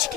Doink.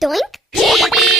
Doink.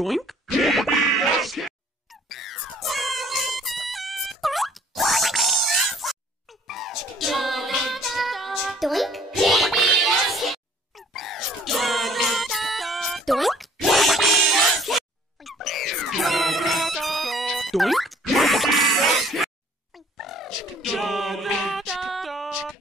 Doink. Doink. Doink.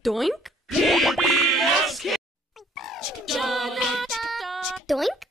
Doink. Doink.